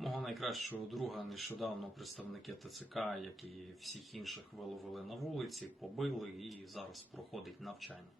Мого найкращого друга нещодавно представники ТЦК, як і всіх інших, виловили на вулиці, побили і зараз проходить навчання.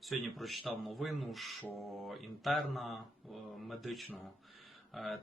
Сьогодні прочитав новину, що інтерна е, медичного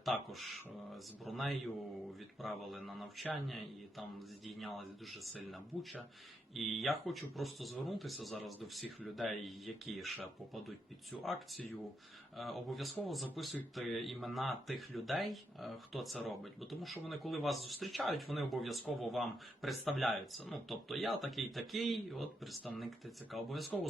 також е, з бронею відправили на навчання, і там здійнялась дуже сильна буча. І я хочу просто звернутися зараз до всіх людей, які ще попадуть під цю акцію. Е, Обов'язково записуйте імена тих людей, е, хто це робить, бо тому що вони, коли вас зустрічають, вони обов'язково вам представляються. Ну тобто я такий такий, от представник ТЦК. Обов'язково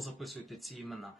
записуйте ці імена.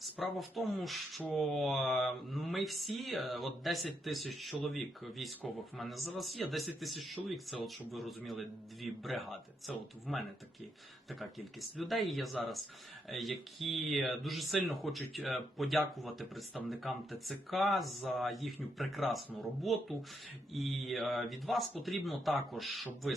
Справа в тому, що е, ми всі, е, от 10 тисяч чоловік військових в мене зараз є. 10 тисяч чоловік це, от, щоб ви розуміли, дві бригади. Це от в мене такі, така кількість людей є зараз, е, які дуже сильно хочуть е, подякувати представникам ТЦК за їхню прекрасну роботу. І від вас потрібно також, щоб ви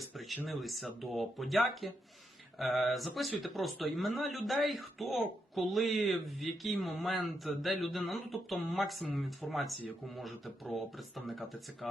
спричинилися до подяки. Е, Записуйте просто імена людей, хто, коли, в який момент, де людина. Ну тобто максимум інформації, яку можете про представника ТЦК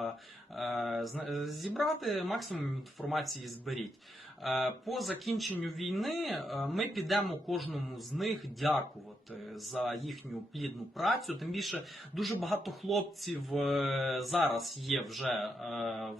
е, зібрати, максимум інформації зберіть. Е, По закінченню війни е, ми підемо кожному з них дякувати за їхню плідну працю. Тим більше дуже багато хлопців е, зараз є вже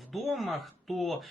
вдома, хто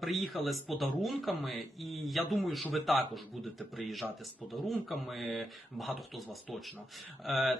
приїхали з подарунками, і я думаю, що ви також будете приїжджати з подарунками. Багато хто з вас точно.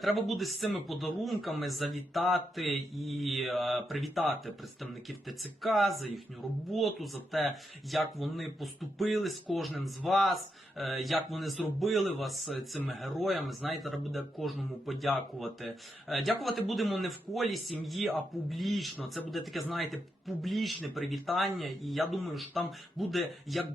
Треба буде з цими подарунками завітати і привітати представників ТЦК за їхню роботу, за те, як вони поступили з кожним з вас, е, як вони зробили вас е, цими героями. Знаєте, буде кожному подякувати. Е, Дякувати будемо не в колі сім'ї, а публічно. Це буде таке, знаєте, публічне привітання. І я думаю, що там буде як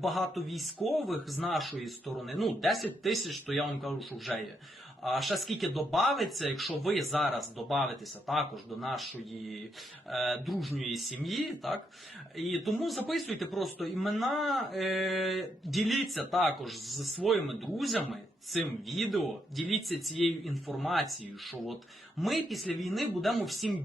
багато військових з нашої сторони. Ну, 10 тисяч, то я вам кажу, що вже є. А ще скільки додається, якщо ви зараз додавитеся також до нашої е, дружньої сім'ї, так і тому записуйте просто імена, е, діліться також з своїми друзями цим відео, діліться цією інформацією, що от ми після війни будемо всім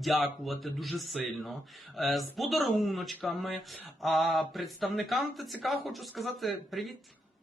дякувати дуже сильно е, з подаруночками. А представникам ТЦК хочу сказати привіт.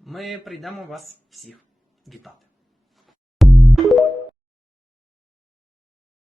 Ми прийдемо вас всіх вітати.